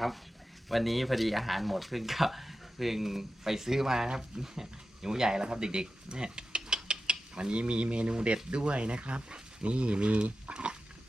ครับ วันนี้พอดีอาหารหมดเพิ่งก็เพิ่งไปซื้อมาครับหิวใหญ่แล้วครับ เด็กๆเนี่ยวันนี้มีเมนูเด็ดด้วยนะครับ นี่มี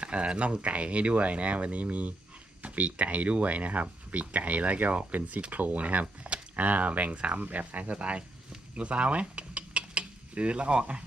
เอ่อน่องไก่ให้ด้วยนะ วันนี้มีปีกไก่ด้วยนะครับ ปีกไก่แล้วก็เป็นซี่โครงนะครับ อ่าแบ่งสามแบบสายสไตล์มูซาวไหมหรือละออกอะ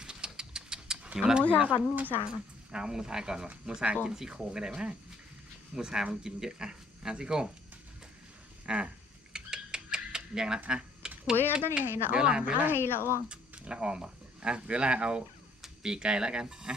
หิวเอาละหมูหิวซาละก่อนหมูซาก่อน เอามูซาก่อนวะมูซาโอ้กินซี่โครงกันได้ไหมมูซามันกินเยอะอะอะซี่โครง อะแยังละอะหุยเอาตัวนี้ให้ละเดี๋อ่ยวอลางเดี๋ยวเอาลาให้ละอ่องละอองป่ะอะเดี๋ยวลาเอาปีกไก่แล้วกันอะ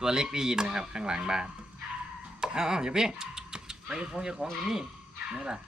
ตัวเล็กได้ยินนะครับ ข้างหลังบ้านเอาเอาอย่าเพิ่งไปของอย่าของอยู่นี่นี่ล่ะ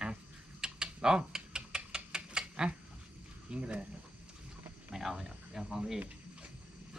อะลองอะทิ้งไปเลยนะครับไม่เอาไม่เอาเอาของตัวเอง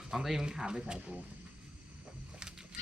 ของตัวเองมันขาดไปใส่กู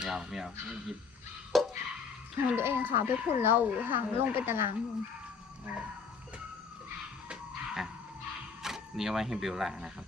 ไม่เอาไม่เอาไม่หยิบของตัวเองขาวไปพุ่นแล้วหางลงไปตารางเอออะนี่เอาไว้ให้เบลล่านะครับ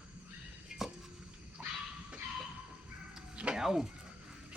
ไม่เอา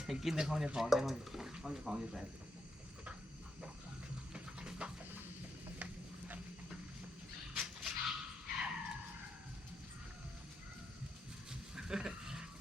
ให้กินในของเจ้าของในห้องห้องเจ้าของอยู่ใส่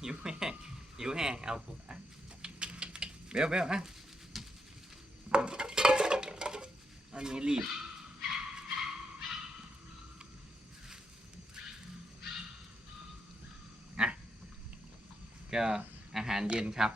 หิวแห้งหิวแห้งเอาปุ๊บอะ เบลเบลอะอันนี้รีบอะก็อาหารเย็นครับ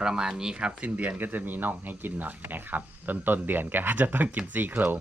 ประมาณนี้ครับ สิ้นเดือนก็จะมีน่องให้กินหน่อยนะครับ ต้นต้นเดือนก็จะต้องกินซี่โครง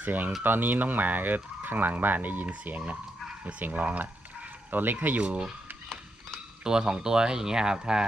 เสียงตอนนี้น้องหมาก็ข้างหลังบ้านได้ยินเสียงนะมีเสียงร้องละ ตัวเล็กถ้าอยู่ ตัวสองตัวอย่างเงี้ยครับ ถ้า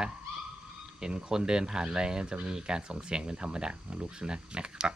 เห็นคนเดินผ่านไปจะมีการส่งเสียงเป็นธรรมดาของลูกสุนัขนะครับ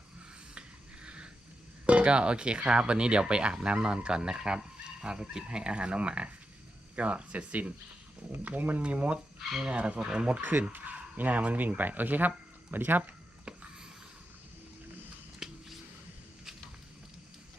ก็โอเคครับ วันนี้เดี๋ยวไปอาบน้ำนอนก่อนนะครับภารกิจให้อาหารน้องหมา ก็เสร็จสิ้นโอ้มันมีมดไม่น่าละครับมดขึ้นไม่น่ามันวิ่งไป โอเคครับสวัสดีครับ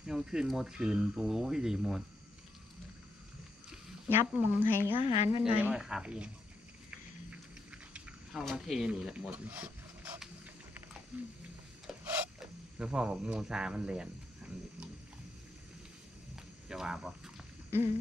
มดขึ้นมดขึ้นโอ้ยดีมด ยับมองให้อาหารมันหเดี๋น่ยอวยมาขาบเองเข้ามาเทนี่แหละหมดแล้วพ่อบอกมูซามันเรียนจะว่าปะอืม